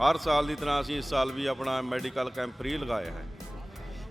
ਹਰ ਸਾਲ ਦੀ ਤਰ੍ਹਾਂ ਅਸੀਂ ਇਸ ਸਾਲ ਵੀ ਆਪਣਾ ਮੈਡੀਕਲ ਕੈਂਪ ਫ੍ਰੀ ਲਗਾਇਆ ਹੈ।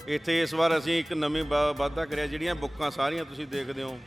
ਇੱਥੇ ਇਸ ਵਾਰ ਅਸੀਂ ਇੱਕ ਨਵੀਂ ਵਾ- ਵਾਧਾ ਕਰਿਆ, ਜਿਹੜੀਆਂ ਬੁੱਕਾਂ ਸਾਰੀਆਂ ਤੁਸੀਂ ਦੇਖਦੇ ਹੋ,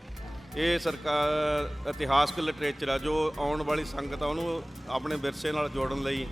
ਇਹ ਸਰਕਾਰ, ਇਤਿਹਾਸਕ ਲਿਟਰੇਚਰ ਆ, ਜੋ ਆਉਣ ਵਾਲੀ ਸੰਗਤ ਆ, ਉਹਨੂੰ ਆਪਣੇ ਵਿਰਸੇ ਨਾਲ ਜੋੜਨ ਲਈ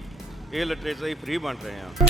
ਇਹ ਲਿਟਰੇਚਰ ਅਸੀਂ ਫ੍ਰੀ ਵੰਡ ਰਹੇ ਹਾਂ।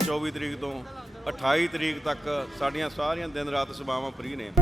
24 ਤਰੀਕ ਤੋਂ 28 ਤਰੀਕ ਤੱਕ ਸਾਡੀਆਂ ਸਾਰੀਆਂ ਦਿਨ ਰਾਤ ਸੇਵਾਵਾਂ ਫ੍ਰੀ ਨੇ।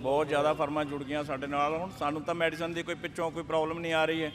ਬਹੁਤ ਜ਼ਿਆਦਾ ਫਰਮਾਂ ਜੁੜ ਗਈਆਂ ਸਾਡੇ ਨਾਲ। ਹੁਣ ਸਾਨੂੰ ਤਾਂ ਮੈਡੀਸਨ ਦੀ ਕੋਈ ਪਿੱਛੋਂ ਕੋਈ ਪ੍ਰੋਬਲਮ ਨਹੀਂ ਆ ਰਹੀ ਹੈ।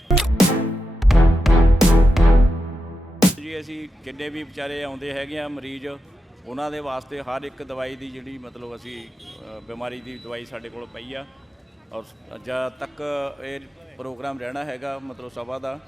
ਜੀ, ਅਸੀਂ ਜਿੰਨੇ ਵੀ ਵਿਚਾਰੇ ਆਉਂਦੇ ਹੈਗੇ ਆ ਮਰੀਜ਼, ਉਹਨਾਂ ਦੇ ਵਾਸਤੇ ਹਰ ਇੱਕ ਦਵਾਈ ਦੀ ਜਿਹੜੀ ਮਤਲਬ ਅਸੀਂ ਬਿਮਾਰੀ ਦੀ ਦਵਾਈ ਸਾਡੇ ਕੋਲ ਪਈ ਆ। ਔਰ ਜਦ ਤੱਕ ਇਹ ਪ੍ਰੋਗਰਾਮ ਰਹਿਣਾ ਹੈਗਾ ਮਤਲਬ ਸਭਾ ਦਾ।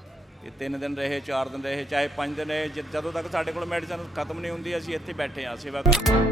ਇਹ ਤਿੰਨ ਦਿਨ ਰਹੇ, ਚਾਰ ਦਿਨ ਰਹੇ, ਚਾਹੇ ਪੰਜ ਦਿਨ ਰਹੇ ਜਦੋਂ ਤੱਕ ਸਾਡੇ ਕੋਲ ਮੈਡੀਸਨ ਖਤਮ ਨਹੀਂ ਹੁੰਦੀ, ਅਸੀਂ ਇੱਥੇ ਬੈਠੇ ਆ ਸੇਵਾ ਕਰਨ।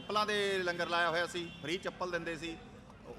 ਚੱਪਲਾਂ ਦੇ ਲੰਗਰ ਲਾਇਆ ਹੋਇਆ ਸੀ, ਫ੍ਰੀ ਚੱਪਲ ਦਿੰਦੇ ਸੀ।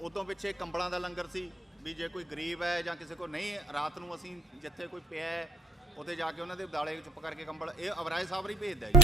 ਉਦੋਂ ਪਿੱਛੇ ਕੰਬਲਾਂ ਦਾ ਲੰਗਰ ਸੀ, ਵੀ ਜੇ ਕੋਈ ਗਰੀਬ ਹੈ ਜਾਂ ਕਿਸੇ ਕੋਲ ਨਹੀਂ, ਰਾਤ ਨੂੰ ਅਸੀਂ ਜਿੱਥੇ ਕੋਈ ਪਿਆ ਹੈ, ਉੱਥੇ ਜਾ ਕੇ ਉਹਨਾਂ ਦੇ ਦਾਲੇ ਚੁੱਪ ਕਰਕੇ ਕੰਬਲ, ਇਹ ਅਵਰਾਏ ਸਾਹਿਬ ਹੀ ਭੇਜਦਾ ਜੀ।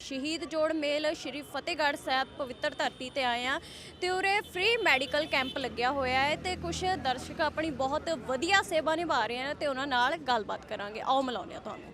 ਸ਼ਹੀਦ ਜੋੜ ਮੇਲ ਸ਼੍ਰੀ ਫਤਿਹਗੜ੍ਹ ਸਾਹਿਬ ਪਵਿੱਤਰ ਧਰਤੀ ਤੇ ਆਏ ਆ ਤੇ ਉਰੇ ਫ੍ਰੀ ਮੈਡੀਕਲ ਕੈਂਪ ਲੱਗਿਆ ਹੋਇਆ ਹੈ ਤੇ ਕੁਝ ਦਰਸ਼ਕ ਆਪਣੀ ਬਹੁਤ ਵਧੀਆ ਸੇਵਾ ਨਿਭਾ ਰਹੇ ਹਨ ਤੇ ਉਹਨਾਂ ਨਾਲ ਗੱਲਬਾਤ ਕਰਾਂਗੇ। ਆਓ ਮਿਲਾਉਂਦੇ ਆ ਤੁਹਾਨੂੰ।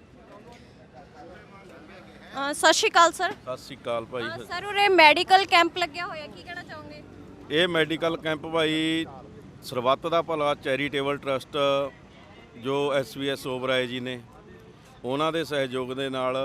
ਅ, ਸਤਿ ਸ਼੍ਰੀ ਅਕਾਲ ਸਰ। ਸਤਿ ਸ੍ਰੀ ਅਕਾਲ ਭਾਈ। ਅ, ਸਰ ਉਰੇ ਮੈਡੀਕਲ ਕੈਂਪ ਲੱਗਿਆ ਹੋਇਆ ਕੀ ਕਹਿਣਾ ਚਾਹੋਗੇ? ਇਹ ਮੈਡੀਕਲ ਕੈਂਪ ਭਾਈ ਸਰਬੱਤ ਦਾ ਭਲਾ ਚੈਰੀਟੇਬਲ ਟਰਸਟ ਜੋ ਐਸਵੀਐਸ ਓਬਰਾਏ ਜੀ ਨੇ ਉਹਨਾਂ ਦੇ ਸਹਿਯੋਗ ਦੇ ਨਾਲ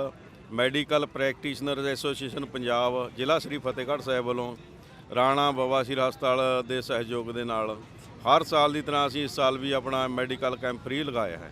ਮੈਡੀਕਲ ਪ੍ਰੈਕਟੀਸ਼ਨਰਜ਼ ਐਸੋਸੀਏਸ਼ਨ ਪੰਜਾਬ ਜ਼ਿਲ੍ਹਾ ਸ੍ਰੀ ਫਤਿਹਗੜ੍ਹ ਸਾਹਿਬ ਵੱਲੋਂ ਰਾਣਾ ਬਵਾਸੀਰ ਹਸਪਤਾਲ ਦੇ ਸਹਿਯੋਗ ਦੇ ਨਾਲ ਹਰ ਸਾਲ ਦੀ ਤਰ੍ਹਾਂ ਅਸੀਂ ਇਸ ਸਾਲ ਵੀ ਆਪਣਾ ਮੈਡੀਕਲ ਕੈਂਪ ਫ੍ਰੀ ਲਗਾਇਆ ਹੈ।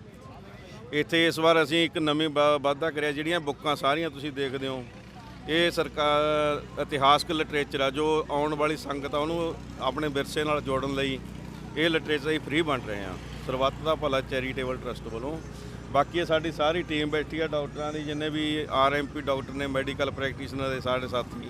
ਇੱਥੇ ਇਸ ਵਾਰ ਅਸੀਂ ਇੱਕ ਨਵੀਂ ਵਾ- ਵਾਧਾ ਕਰਿਆ, ਜਿਹੜੀਆਂ ਬੁੱਕਾਂ ਸਾਰੀਆਂ ਤੁਸੀਂ ਦੇਖਦੇ ਹੋ। ਇਹ ਸਰਕਾਰ, ਇਤਿਹਾਸਕ ਲਿਟਰੇਚਰ ਆ, ਜੋ ਆਉਣ ਵਾਲੀ ਸੰਗਤ ਆ, ਉਹਨੂੰ ਆਪਣੇ ਵਿਰਸੇ ਨਾਲ ਜੋੜਨ ਲਈ ਇਹ ਲਿਟਰੇਚਰ ਅਸੀਂ ਫ੍ਰੀ ਵੰਡ ਰਹੇ ਹਾਂ। ਸਰਬੱਤ ਦਾ ਭਲਾ ਚੈਰੀਟੇਬਲ ਟਰਸਟ ਵੱਲੋਂ। ਬਾਕੀ ਇਹ ਸਾਡੀ ਸਾਰੀ ਟੀਮ ਬੈਠੀ ਆ, ਡਾਕਟਰਾਂ ਦੀ, ਜਿੰਨੇ ਵੀ ਆਰਐਮਪੀ ਡਾਕਟਰ ਨੇ ਮੈਡੀਕਲ ਪ੍ਰੈਕਟੀਸ਼ਨਰ ਦੇ ਸਾਡੇ ਸਾਥੀ।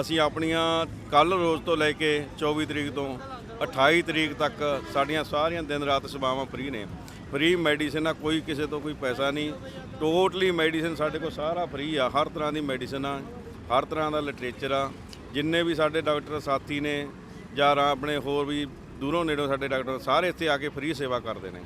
ਅਸੀਂ ਆਪਣੀਆਂ ਕੱਲ ਰੋਜ਼ ਤੋਂ ਲੈ ਕੇ 24 ਤਰੀਕ ਤੋਂ 28 ਤਰੀਕ ਤੱਕ ਸਾਡੀਆਂ ਸਾਰੀਆਂ ਦਿਨ ਰਾਤ ਸੇਵਾਵਾਂ ਫ੍ਰੀ ਨੇ। ਫ੍ਰੀ ਮੈਡੀਸਿਨ ਆ ਕੋਈ ਕਿਸੇ ਤੋਂ ਕੋਈ ਪੈਸਾ ਨਹੀਂ। ਟੋਟਲੀ ਮੈਡੀਸਿਨ ਸਾਡੇ ਕੋਲ ਸਾਰਾ ਫ੍ਰੀ ਆ ਹਰ ਤਰ੍ਹਾਂ ਦੀ ਮੈਡੀਸਿਨ ਆ ਹਰ ਤਰ੍ਹਾਂ ਦਾ ਲਿਟਰੇਚਰ ਆ। ਜਿੰਨੇ ਵੀ ਸਾਡੇ ਡਾਕਟਰ ਸਾਥੀ ਨੇ ਜਾਂ ਆਪਣੇ ਹੋਰ ਵੀ ਦੂਰੋਂ ਨੇੜੋਂ ਸਾਡੇ ਡਾਕਟਰ ਸਾਰੇ ਇੱਥੇ ਆ ਕੇ ਫ੍ਰੀ ਸੇਵਾ ਕਰਦੇ ਨੇ।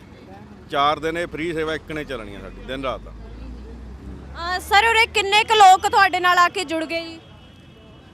ਚਾਰ ਦਿਨ ਇਹ ਫ੍ਰੀ ਸੇਵਾ ਇੱਕ ਨੇ ਚੱਲਣੀ ਆ ਸਾਡੀ ਦਿਨ ਰਾਤ ਅ, ਸਰ ਉਰੇ ਕਿੰਨੇ ਕੁ ਲੋਕ ਤੁਹਾਡੇ ਨਾਲ ਆ ਕੇ ਜੁੜ ਗਏ ਜੀ?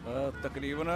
ਅ, ਤਕਰੀਬਨ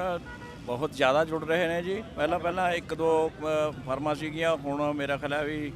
ਬਹੁਤ ਜ਼ਿਆਦਾ ਜੁੜ ਰਹੇ ਨੇ ਜੀ। ਪਹਿਲਾਂ ਪਹਿਲਾਂ ਇੱਕ ਦੋ ਅ, ਫਰਮਾਂ ਸੀਗੀਆਂ ਹੁਣ ਮੇਰਾ ਖਿਆਲ ਹੈ ਵੀ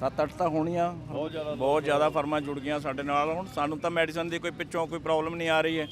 7-8 ਤਾਂ ਹੋਣੀਆਂ। ਬਹੁਤ ਜ਼ਿਆਦਾ। ਬਹੁਤ ਜ਼ਿਆਦਾ ਫਰਮਾਂ ਜੁੜ ਗਈਆਂ ਸਾਡੇ ਨਾਲ। ਹੁਣ ਸਾਨੂੰ ਤਾਂ ਮੈਡੀਸਨ ਦੀ ਕੋਈ ਪਿੱਛੋਂ ਕੋਈ ਪ੍ਰੋਬਲਮ ਨਹੀਂ ਆ ਰਹੀ ਹੈ।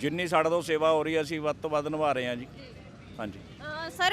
ਜਿੰਨੀ ਸਾਡੇ ਤੋਂ ਸੇਵਾ ਹੋ ਰਹੀ ਹੈ ਅਸੀਂ ਵੱਧ ਤੋਂ ਵੱਧ ਨਿਭਾ ਰਹੇ ਹਾਂ ਜੀ। ਹਾਂਜੀ। ਸਰ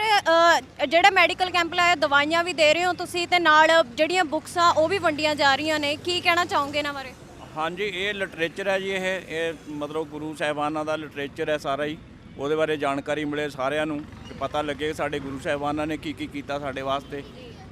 ਜਿਹੜਾ ਮੈਡੀਕਲ ਕੈਂਪ ਲਾਇਆ ਦਵਾਈਆਂ ਵੀ ਦੇ ਰਹੇ ਹੋ ਤੁਸੀਂ ਤੇ ਨਾਲ ਜਿਹੜੀਆਂ ਬੁੱਕਸ ਆ ਉਹ ਵੀ ਵੰਡੀਆਂ ਜਾ ਰਹੀਆਂ ਨੇ। ਕੀ ਕਹਿਣਾ ਚਾਹੋਗੇ ਇਹਨਾਂ ਬਾਰੇ? ਹਾਂਜੀ ਇਹ ਲਿਟਰੇਚਰ ਹੈ ਜੀ ਇਹ। ਇਹ ਮਤਲਬ ਗੁਰੂ ਸਾਹਿਬਾਨਾਂ ਦਾ ਲਿਟਰੇਚਰ ਹੈ ਸਾਰਾ ਹੀ। ਉਹਦੇ ਬਾਰੇ ਜਾਣਕਾਰੀ ਮਿਲੇ ਸਾਰਿਆਂ ਨੂੰ ਕਿ ਪਤਾ ਲੱਗੇ ਸਾਡੇ ਗੁਰੂ ਸਾਹਿਬਾਨਾਂ ਨੇ ਕੀ ਕੀ ਕੀਤਾ ਸਾਡੇ ਵਾਸਤੇ।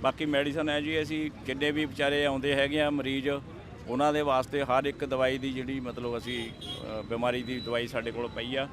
ਬਾਕੀ ਮੈਡੀਸਨ ਹੈ ਜੀ ਅਸੀਂ ਜਿੰਨੇ ਵੀ ਵਿਚਾਰੇ ਆਉਂਦੇ ਹੈਗੇ ਆ ਮਰੀਜ਼ ਉਹਨਾਂ ਦੇ ਵਾਸਤੇ ਹਰ ਇੱਕ ਦਵਾਈ ਦੀ ਜਿਹੜੀ ਮਤਲਬ ਅਸੀਂ ਅ, ਬਿਮਾਰੀ ਦੀ ਦਵਾਈ ਸਾਡੇ ਕੋਲ ਪਈ ਆ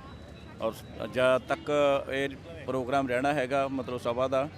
ਔਰ ਜਦ ਤੱਕ ਇਹ ਪ੍ਰੋਗਰਾਮ ਰਹਿਣਾ ਹੈਗਾ ਮਤਲਬ ਸਭਾ ਦਾ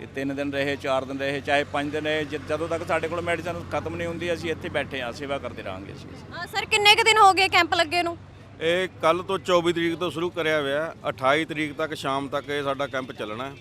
ਇਹ ਤਿੰਨ ਦਿਨ ਰਹੇ ਚਾਰ ਦਿਨ ਰਹੇ ਚਾਹੇ ਪੰਜ ਦਿਨ ਰਹੇ ਜਦੋਂ ਤੱਕ ਸਾਡੇ ਕੋਲ ਮੈਡੀਸਨ ਖਤਮ ਨਹੀਂ ਹੁੰਦੀ ਅਸੀਂ ਇੱਥੇ ਬੈਠੇ ਆ ਸੇਵਾ ਕਰਦੇ ਰਹਾਂਗੇ ਅਸੀਂ ਅ, ਸਰ ਕਿੰਨੇ ਕੁ ਦਿਨ ਹੋ ਗਏ ਕੈਂਪ ਲੱਗੇ ਨੂੰ ਇਹ ਕੱਲ ਤੋਂ 24 ਤਰੀਕ ਤੋਂ ਸ਼ੁਰੂ ਕਰਿਆ ਹੋਇਆ ਹੈ। 28 ਤਰੀਕ ਤੱਕ ਸ਼ਾਮ ਤੱਕ ਇਹ ਸਾਡਾ ਕੈਂਪ ਚੱਲਣਾ ਹੈ।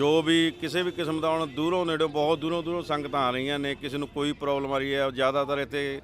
ਜੋ ਵੀ ਕਿਸੇ ਵੀ ਕਿਸਮ ਦਾ ਹੁਣ ਦੂਰੋਂ ਨੇੜੋਂ ਬਹੁਤ ਦੂਰੋਂ ਦੂਰੋਂ ਸੰਗਤਾਂ ਆ ਰਹੀਆਂ ਨੇ ਕਿਸੇ ਨੂੰ ਕੋਈ ਪ੍ਰੋਬਲਮ ਆ ਰਹੀ ਹੈ ਜ਼ਿਆਦਾਤਰ ਇੱਥੇ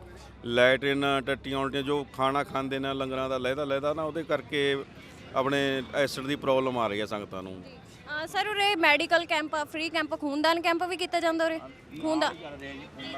ਲੈਟਰਿਨ ਟੱਟੀਆਂ ਉਲਟੀਆਂ ਜੋ ਖਾਣਾ ਖਾਂਦੇ ਨੇ ਲੰਗਰਾਂ ਦਾ ਲਹਿਦਾ ਲਹਿਦਾ ਨਾ ਉਹਦੇ ਕਰਕੇ ਆਪਣੇ ਐਸਿਡ ਦੀ ਪ੍ਰੋਬਲਮ ਆ ਰਹੀ ਹੈ ਸੰਗਤਾਂ ਨੂੰ। ਸਰ ਉਰੇ ਮੈਡੀਕਲ ਕੈਂਪ ਆ ਫ੍ਰੀ ਕੈਂਪ ਖੂਨਦਾਨ ਕੈਂਪ ਵੀ ਕੀਤਾ ਜਾਂਦਾ ਉਰੇ? ਖੂਨਦਾਨ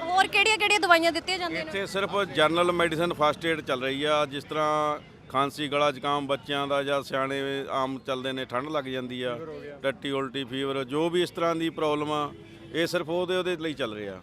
ਹੋਰ ਕਿਹੜੀਆਂ ਕਿਹੜੀਆਂ ਦਵਾਈਆਂ ਦਿੱਤੀਆਂ ਜਾਂਦੀਆਂ ਨੇ? ਇੱਥੇ ਸਿਰਫ ਜਨਰਲ ਮੈਡੀਸਨ ਫਸਟ ਏਡ ਚੱਲ ਰਹੀ ਆ ਜਿਸ ਤਰ੍ਹਾਂ ਖਾਂਸੀ ਗਲਾ ਜ਼ੁਕਾਮ ਬੱਚਿਆਂ ਦਾ ਜਾਂ ਸਿਆਣੇ ਆਮ ਚੱਲਦੇ ਨੇ ਠੰਡ ਲੱਗ ਜਾਂਦੀ ਆ ਟੱਟੀ ਉਲਟੀ ਫੀਵਰ ਜੋ ਵੀ ਇਸ ਤਰ੍ਹਾਂ ਦੀ ਪ੍ਰੋਬਲਮ ਆ ਇਹ ਸਿਰਫ ਉਹਦੇ ਉਹਦੇ ਲਈ ਚੱਲ ਰਿਹਾ।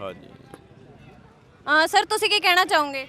ਹਾਂਜੀ। ਅ, ਸਰ ਤੁਸੀਂ ਕੀ ਕਹਿਣਾ ਚਾਹੋਗੇ?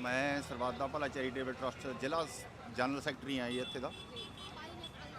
ਮੈਂ ਸਰਬੱਤ ਦਾ ਭਲਾ ਚੈਰੀਟੇਬਲ ਟਰਸਟ ਜ਼ਿਲ੍ਹਾ ਸ- ਜਨਰਲ ਸੈਕਟਰੀ ਆ ਜੀ ਇੱਥੇ ਦਾ।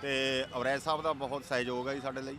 ਤੇ ਅਵਰੈਜ ਸਾਹਿਬ ਦਾ ਬਹੁਤ ਸਹਿਯੋਗ ਹੈ ਜੀ ਸਾਡੇ ਲਈ।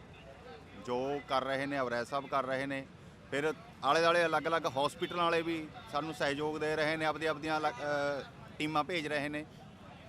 ਜੋ ਕਰ ਰਹੇ ਨੇ ਅਵਰੈਜ ਸਾਹਿਬ ਕਰ ਰਹੇ ਨੇ। ਫਿਰ ਆਲੇ ਦਾਲੇ ਅਲੱਗ-ਅਲੱਗ ਹਸਪੀਟਲਾਂ ਵਾਲੇ ਵੀ ਸਾਨੂੰ ਸਹਿਯੋਗ ਦੇ ਰਹੇ ਨੇ ਆਪਦੀ ਆਪਦੀਆਂ ਅਲੱਗ- ਅ, ਟੀਮਾਂ ਭੇਜ ਰਹੇ ਨੇ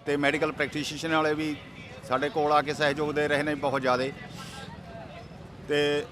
ਤੇ ਮੈਡੀਕਲ ਪ੍ਰੈਕਟੀਸ਼ਨਰ ਵਾਲੇ ਵੀ ਸਾਡੇ ਕੋਲ ਆ ਕੇ ਸਹਿਯੋਗ ਦੇ ਰਹੇ ਨੇ ਬਹੁਤ ਜ਼ਿਆਦੇ। ਤੇ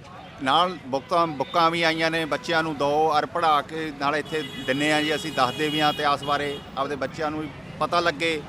ਨਾਲ ਬੁੱਕਾਂ ਬੁੱਕਾਂ ਵੀ ਆਈਆਂ ਨੇ ਬੱਚਿਆਂ ਨੂੰ ਦੋ ਅਰ ਪੜ੍ਹਾ ਕੇ ਨਾਲ ਇੱਥੇ ਦਿੰਨੇ ਆ ਜੀ ਅਸੀਂ ਦੱਸਦੇ ਵੀ ਆ ਇਤਿਹਾਸ ਬਾਰੇ ਆਪਦੇ ਬੱਚਿਆਂ ਨੂੰ ਪਤਾ ਲੱਗੇ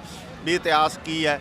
ਵੀ ਇਤਿਹਾਸ ਕੀ ਹੈ।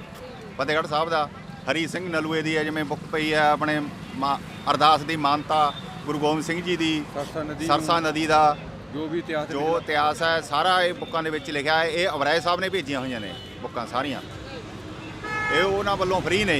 ਫਤਿਹਗੜ੍ਹ ਸਾਹਿਬ ਦਾ ਹਰੀ ਸਿੰਘ ਨਲੂਏ ਦੀ ਹੈ ਜਿਵੇਂ ਬੁੱਕ ਪਈ ਹੈ ਆਪਣੇ ਅਰਦਾਸ ਦੀ ਮਾਨਤਾ ਗੁਰੂ ਗੋਬਿੰਦ ਸਿੰਘ ਜੀ ਦੀ ਸਰਸਾ ਨਦੀ ਸਰਸਾ ਨਦੀ ਦਾ ਜੋ ਵੀ ਇਤਿਹਾਸ ਜੋ ਇਤਿਹਾਸ ਹੈ ਸਾਰਾ ਇਹ ਬੁੱਕਾਂ ਦੇ ਵਿੱਚ ਲਿਖਿਆ ਹੈ। ਇਹ ਅਵਰਾਏ ਸਾਹਿਬ ਨੇ ਭੇਜੀਆਂ ਹੋਈਆਂ ਨੇ ਬੁੱਕਾਂ ਸਾਰੀਆਂ। ਇਹ ਉਹਨਾਂ ਵੱਲੋਂ ਫ੍ਰੀ ਨੇ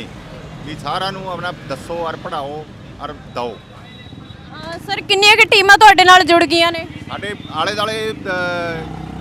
ਵੀ ਸਾਰਿਆਂ ਨੂੰ ਆਪਣਾ ਦੱਸੋ ਔਰ ਪੜ੍ਹਾਓ ਔਰ ਦਿਓ। ਸਰ ਕਿੰਨੀਆਂ ਕਿ ਟੀਮਾਂ ਤੁਹਾਡੇ ਨਾਲ ਜੁੜ ਗਈਆਂ ਨੇ? ਸਾਡੇ ਆਲੇ ਦਾਲੇ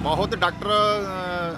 ਬਹੁਤ ਡਾਕਟਰ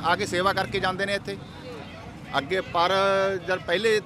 ਆ ਕੇ ਸੇਵਾ ਕਰਕੇ ਜਾਂਦੇ ਨੇ ਇੱਥੇ। ਅੱਗੇ ਪਰ ਜਦ ਪਹਿਲੇ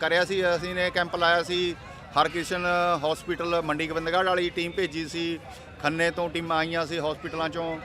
ਕਰਿਆ ਸੀ ਅਸੀਂ ਨੇ ਕੈਂਪ ਲਾਇਆ ਸੀ। ਹਰਕ੍ਰਿਸ਼ਨ ਹਸਪੀਟਲ ਮੰਡੀ ਗੋਬਿੰਦਗੜ੍ਹ ਵਾਲੀ ਟੀਮ ਭੇਜੀ ਸੀ। ਖੰਨੇ ਤੋਂ ਟੀਮਾਂ ਆਈਆਂ ਸੀ ਹਸਪੀਟਲਾਂ ਚੋਂ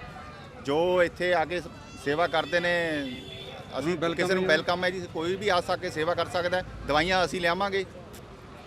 ਜੋ ਇੱਥੇ ਆ ਕੇ ਸੇਵਾ ਕਰਦੇ ਨੇ ਅਸੀਂ ਕਿਸੇ ਨੂੰ ਹੀ। ਵੈਲਕਮ ਹੈ ਜੀ ਕੋਈ ਵੀ ਆ ਸਕੇ ਸੇਵਾ ਕਰ ਸਕਦਾ ਹੈ। ਦਵਾਈਆਂ ਅਸੀਂ ਲਿਆਵਾਂਗੇ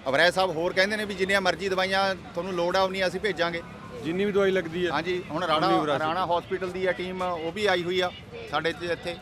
ਅਵਰੈ ਸਾਹਿਬ ਹੋਰ ਕਹਿੰਦੇ ਨੇ ਵੀ ਜਿੰਨੀਆਂ ਮਰਜ਼ੀ ਦਵਾਈਆਂ ਤੁਹਾਨੂੰ ਲੋੜ ਆ ਉਨੀਆਂ ਅਸੀਂ ਭੇਜਾਂਗੇ ਜਿੰਨੀ ਵੀ ਦਵਾਈ ਲੱਗਦੀ ਹੈ ਹਾਂਜੀ ਹੁਣ ਉਨੀ ਰਾਣਾ। ਰਾਣਾ ਹਸਪੀਟਲ ਦੀ ਆ ਟੀਮ ਉਹ ਵੀ ਆਈ ਹੋਈ ਆ ਸਾਡੇ ਇੱਥੇ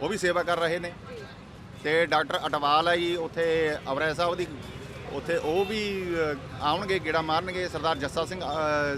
ਉਹ ਵੀ ਸੇਵਾ ਕਰ ਰਹੇ ਨੇ ਤੇ ਡਾਕਟਰ ਅਟਵਾਲ ਆ ਜੀ ਉੱਥੇ ਅਵਰੈ ਸਾਹਿਬ ਦੀ ਉੱਥੇ ਉਹ ਵੀ ਆਉਣਗੇ, ਗੇੜਾ ਮਾਰਨਗੇ। ਸਰਦਾਰ ਜੱਸਾ ਸਿੰਘ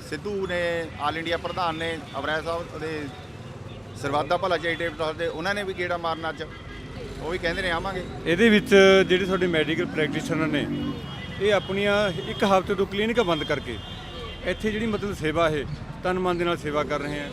ਸਿੱਧੂ ਨੇ, ਆਲ ਇੰਡੀਆ ਪ੍ਰਧਾਨ ਨੇ ਅਵਰੈ ਸਾਹਿਬ ਦੇ ਸਰਵਾਦਾ ਭਲਾ ਚੈਰੀਟੇਬਲ ਟਰਸਟ ਦੇ, ਉਹਨਾਂ ਨੇ ਵੀ ਗੇੜਾ ਮਾਰਨਾ ਅੱਜ। ਉਹ ਵੀ ਕਹਿੰਦੇ ਨੇ ਆਵਾਂਗੇ। ਇਹਦੇ ਵਿੱਚ ਜਿਹੜੇ ਤੁਹਾਡੇ ਮੈਡੀਕਲ ਪ੍ਰੈਕਟੀਸ਼ਨਰ ਨੇ, ਇਹ ਆਪਣੀਆਂ ਇੱਕ ਹਫ਼ਤੇ ਤੋਂ ਕਲੀਨਿਕਾਂ ਬੰਦ ਕਰਕੇ, ਇੱਥੇ ਜਿਹੜੀ ਮਤਲਬ ਸੇਵਾ ਹੈ ਤਨ ਮਨ ਦੇ ਨਾਲ ਸੇਵਾ ਕਰ ਰਹੇ ਹੈ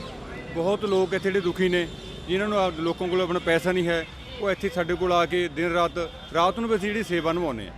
ਬਹੁਤ ਲੋਕ ਇੱਥੇ ਜਿਹੜੇ ਦੁਖੀ ਨੇ, ਜਿਨ੍ਹਾਂ ਨੂੰ ਲੋਕਾਂ ਕੋਲ ਆਪਣਾ ਪੈਸਾ ਨਹੀਂ ਹੈ, ਉਹ ਇੱਥੇ ਸਾਡੇ ਕੋਲ ਆ ਕੇ ਦਿਨ ਰਾਤ ਰਾਤ ਨੂੰ ਵੀ ਅਸੀਂ ਜਿਹੜੀ ਸੇਵਾ ਨਿਭਾਉਂਦੇ ਆ।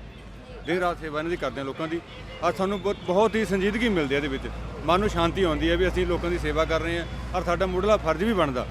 ਦਿਨ ਰਾਤ ਸੇਵਾ ਇਹਨਾਂ ਦੀ ਕਰਦੇ ਹਾਂ ਲੋਕਾਂ ਦੀ। ਔਰ ਸਾਨੂੰ ਬਹੁਤ ਬਹੁਤ ਹੀ ਸੰਜੀਦਗੀ ਮਿਲਦੀ ਹੈ ਇਹਦੇ ਵਿੱਚ। ਮਨ ਨੂੰ ਸ਼ਾਂਤੀ ਆਉਂਦੀ ਹੈ ਵੀ ਅਸੀਂ ਲੋਕਾਂ ਦੀ ਸੇਵਾ ਕਰ ਰਹੇ ਹਾਂ ਔਰ ਸਾਡਾ ਮੁੱਢਲਾ ਫਰਜ਼ ਵੀ ਬਣਦਾ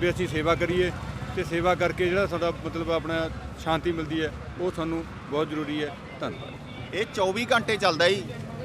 ਵੀ ਅਸੀਂ ਸੇਵਾ ਕਰੀਏ ਤੇ ਸੇਵਾ ਕਰਕੇ ਜਿਹੜਾ ਸਾਡਾ ਮਤਲਬ ਆਪਣਾ ਸ਼ਾਂਤੀ ਮਿਲਦੀ ਹੈ, ਉਹ ਸਾਨੂੰ ਬਹੁਤ ਜ਼ਰੂਰੀ ਹੈ। ਧੰਨਵਾਦ। ਇਹ 24 ਘੰਟੇ ਚੱਲਦਾ ਜੀ।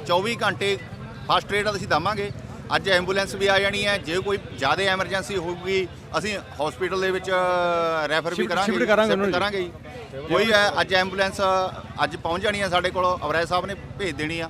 24 ਘੰਟੇ ਫਸਟ ਏਡ ਅਸੀਂ ਦਵਾਂਗੇ। ਅੱਜ ਐਂਬੂਲੈਂਸ ਵੀ ਆ ਜਾਣੀ ਹੈ। ਜੇ ਕੋਈ ਜ਼ਿਆਦਾ ਐਮਰਜੈਂਸੀ ਹੋਊਗੀ ਅਸੀਂ ਹਸਪੀਟਲ ਦੇ ਵਿੱਚ ਰੈਫਰ ਵੀ ਕਰਾਂਗੇ shift ਕਰਾਂਗੇ। ਕਰਾਂਗੇ ਜੀ। ਕੋਈ ਹੈ ਅੱਜ ਐਂਬੂਲੈਂਸ ਅੱਜ ਪਹੁੰਚ ਜਾਣੀ ਹੈ ਸਾਡੇ ਕੋਲ। ਅਵਰਾਏ ਸਾਹਿਬ ਨੇ ਭੇਜ ਦੇਣੀ ਆ।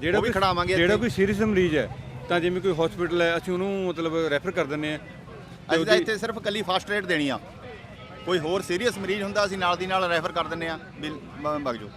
ਜਿਹੜਾ ਵੀ ਕੋਈ ਖੜਾਵਾਂਗੇ ਜਿਹੜਾ। ਕੋਈ ਸੀਰੀਅਸ ਮਰੀਜ਼ ਹੈ ਤਾਂ ਜਿਵੇਂ ਕੋਈ ਹਸਪੀਟਲ ਹੈ ਅਸੀਂ ਉਹਨੂੰ ਮਤਲਬ ਰੈਫਰ ਕਰ ਦਿੰਦੇ ਆ ਅਸੀਂ ਤਾਂ ਇੱਥੇ ਸਿਰਫ ਕੱਲੀ ਫਸਟ ਏਡ ਦੇਣੀ ਆ। ਕੋਈ ਹੋਰ ਸੀਰੀਅਸ ਮਰੀਜ਼ ਹੁੰਦਾ ਅਸੀਂ ਨਾਲ ਦੀ ਨਾਲ ਰੈਫਰ ਕਰ ਦਿੰਦੇ ਆ ਮ- ਵਗ ਜਾਓ।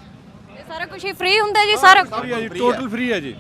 ਇਹ ਸਾਰਾ ਕੁਝ ਹੀ ਫ੍ਰੀ ਹੁੰਦਾ ਜੀ ਸਾਰਾ ਫ੍ਰੀ ਹੈ ਜੀ free ਟੋਟਲ ਫ੍ਰੀ ਹੈ ਜੀ।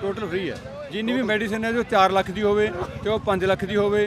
ਟੋਟਲ ਫ੍ਰੀ ਹੈ ਜਿੰਨੀ ਵੀ ਮੈਡੀਸਿਨ ਹੈ ਜੋ 4 ਲੱਖ ਦੀ ਹੋਵੇ ਤੇ ਉਹ 5 ਲੱਖ ਦੀ ਹੋਵੇ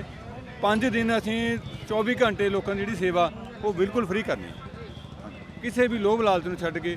5 ਦਿਨ ਅਸੀਂ 24 ਘੰਟੇ ਲੋਕਾਂ ਦੀ ਜਿਹੜੀ ਸੇਵਾ, ਉਹ ਬਿਲਕੁਲ ਫ੍ਰੀ ਕਰਨੀ ਕਿਸੇ ਵੀ ਲੋਭ ਲਾਲਚ ਨੂੰ ਛੱਡ ਕੇ,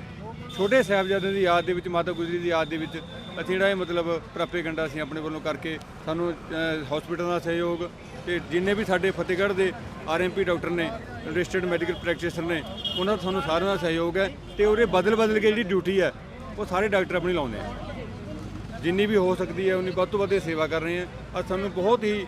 ਛੋਟੇ ਸਾਹਿਬਜ਼ਾਦਿਆਂ ਦੀ ਯਾਦ ਦੇ ਵਿੱਚ, ਮਾਤਾ ਗੁਜਰੀ ਦੀ ਯਾਦ ਦੇ ਵਿੱਚ, ਅਸੀਂ ਜਿਹੜਾ ਇਹ ਮਤਲਬ ਪ੍ਰਾਪੇਗੰਡਾ ਅਸੀਂ ਆਪਣੇ ਵੱਲੋਂ ਕਰਕੇ ਸਾਨੂੰ ਹਸਪੀਟਲ ਦਾ ਸਹਿਯੋਗ ਤੇ ਜਿੰਨੇ ਵੀ ਸਾਡੇ ਫਤਿਹਗੜ੍ਹ ਦੇ ਆਰਐਮਪੀ ਡਾਕਟਰ ਨੇ ਰਜਿਸਟਰਡ ਮੈਡੀਕਲ ਪ੍ਰੈਕਟੀਸ਼ਨਰ ਨੇ, ਉਹਨਾਂ ਦਾ ਸਾਨੂੰ ਸਾਰਿਆਂ ਦਾ ਸਹਿਯੋਗ ਹੈ ਤੇ ਉਹਦੇ ਬਦਲ ਬਦਲ ਕੇ ਜਿਹੜੀ ਡਿਊਟੀ ਹੈ, ਉਹ ਸਾਰੇ ਡਾਕਟਰ ਆਪਣੀ ਲਾਉਂਦੇ ਆ। ਜਿੰਨੀ ਵੀ ਹੋ ਸਕਦੀ ਹੈ ਉਨੀ ਵੱਧ ਤੋਂ ਵੱਧ ਇਹ ਸੇਵਾ ਕਰ ਰਹੇ ਹਾਂ। ਔਰ ਸਾਨੂੰ ਬਹੁਤ ਹੀ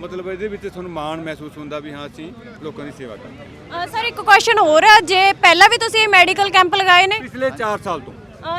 ਮਤਲਬ ਇਹਦੇ ਵਿੱਚ ਤੁਹਾਨੂੰ ਮਾਣ ਮਹਿਸੂਸ ਹੁੰਦਾ ਵੀ ਹਾਂ ਅਸੀਂ ਲੋਕਾਂ ਦੀ ਸੇਵਾ ਕਰ ਰਹੇ ਹਾਂ। ਅ, ਸਰ ਇੱਕ ਕੁਐਸਚਨ ਹੋਰ ਹੈ ਜੇ ਪਹਿਲਾਂ ਵੀ ਤੁਸੀਂ ਮੈਡੀਕਲ ਕੈਂਪ ਲਗਾਏ ਨੇ? ਪਿਛਲੇ 4 ਸਾਲ ਤੋਂ।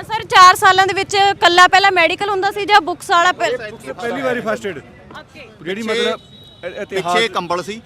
ਸਰ 4 ਸਾਲਾਂ ਦੇ ਵਿੱਚ ਕੱਲਾ ਪਹਿਲਾਂ ਮੈਡੀਕਲ ਹੁੰਦਾ ਸੀ ਜਾਂ ਬੁੱਕਸ ਵਾਲਾ ਪਹਿ- ਪਹਿਲੀ ਵਾਰੀ ਫਸਟ ਏਡ ਓਕੇ ਜਿਹੜੀ ਪਿੱਛੇ- ਮਤਲਬ ਇ- ਇਤਿਹਾਸ ਪਿੱਛੇ ਕੰਬਲ ਸੀ।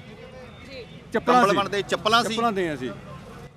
ਚੱਪਲਾਂ ਕੰਬਲ ਸੀ। ਬਣਦੇ ਚੱਪਲਾਂ ਸੀ। ਚੱਪਲਾਂ ਦੇ ਅਸੀਂ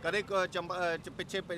ਕਦੇ ਕ- ਚੰਬ- ਅਹ ਚ- ਪਿੱਛੇ ਪ-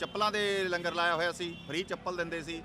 ਚੱਪਲਾਂ ਦੇ ਲੰਗਰ ਲਾਇਆ ਹੋਇਆ ਸੀ ਫ੍ਰੀ ਚੱਪਲ ਦਿੰਦੇ ਸੀ।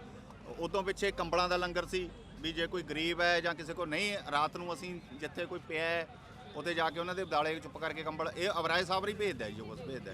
ਉਦੋਂ ਪਿੱਛੇ ਕੰਬਲਾਂ ਦਾ ਲੰਗਰ ਸੀ ਵੀ ਜੇ ਕੋਈ ਗਰੀਬ ਹੈ ਜਾਂ ਕਿਸੇ ਕੋਲ ਨਹੀਂ ਰਾਤ ਨੂੰ ਅਸੀਂ ਜਿੱਥੇ ਕੋਈ ਪਿਆ ਹੈ ਉੱਥੇ ਜਾ ਕੇ ਉਹਨਾਂ ਦੇ ਦਾਲੇ ਚੁੱਪ ਕਰਕੇ ਕੰਬਲ ਇਹ ਅਵਰਾਏ ਸਾਹਿਬ ਹੀ ਭੇਜਦਾ ਜੀ ਕੁਛ ਭੇਜਦਾ।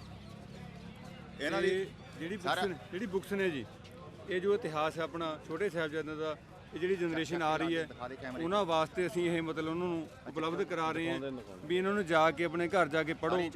ਇਹਨਾਂ ਦੀ ਜਿਹੜੀ ਬੁੱਕਸ ਨੇ ਜਿਹੜੀ ਬੁੱਕਸ ਨੇ ਜੀ ਇਹ ਜੋ ਇਤਿਹਾਸ ਹੈ ਆਪਣਾ ਛੋਟੇ ਸਾਹਿਬਜ਼ਾਦਿਆਂ ਦਾ ਇਹ ਜਿਹੜੀ ਜਨਰੇਸ਼ਨ ਆ ਰਹੀ ਹੈ ਉਹਨਾਂ ਵਾਸਤੇ ਅਸੀਂ ਇਹ ਮਤਲਬ ਉਹਨਾਂ ਨੂੰ ਉਪਲਬਧ ਕਰਾ ਰਹੇ ਹਾਂ ਵੀ ਇਹਨਾਂ ਨੂੰ ਜਾ ਕੇ ਆਪਣੇ ਘਰ ਜਾ ਕੇ ਲਈ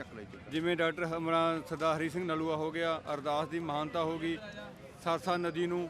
ਜਿਵੇਂ ਡਾਕਟਰ ਹਮਰਾ ਸਰਦਾਰ ਹਰੀ ਸਿੰਘ ਨਲੂਆ ਹੋ ਗਿਆ ਅਰਦਾਸ ਦੀ ਮਹਾਨਤਾ ਹੋ ਗਈ ਸਰਸਾ ਨਦੀ ਨੂੰ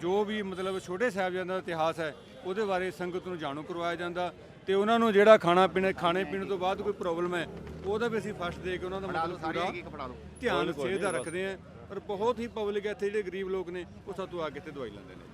ਜੋ ਵੀ ਮਤਲਬ ਛੋਟੇ ਸਾਹਿਬਜ਼ਾਦਿਆਂ ਦਾ ਇਤਿਹਾਸ ਹੈ ਉਹਦੇ ਬਾਰੇ ਸੰਗਤ ਨੂੰ ਜਾਣੂ ਕਰਵਾਇਆ ਜਾਂਦਾ ਤੇ ਉਹਨਾਂ ਨੂੰ ਜਿਹੜਾ ਖਾਣਾ ਪੀਣਾ ਖਾਣੇ ਪੀਣ ਤੋਂ ਬਾਅਦ ਕੋਈ ਪ੍ਰੋਬਲਮ ਹੈ ਉਹਦਾ ਵੀ ਅਸੀਂ ਫਸਟ ਦੇ ਕੇ ਉਹਨਾਂ ਦਾ ਮਤਲਬ ਸਾਰੀ ਪੂਰਾ ਧਿਆਨ ਸਿਹਤ ਦਾ ਰੱਖਦੇ ਆ ਪਰ ਬਹੁਤ ਹੀ ਪਬਲਿਕ ਇੱਥੇ ਜਿਹੜੇ ਗਰੀਬ ਲੋਕ ਨੇ ਉਹ ਸਾਤੋਂ ਆ ਕੇ ਇੱਥੇ ਦਵਾਈ ਲੈਂਦੇ ਨੇ।